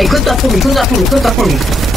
에, 그다 포미, 그렇다, 포미, 그렇다, 포미.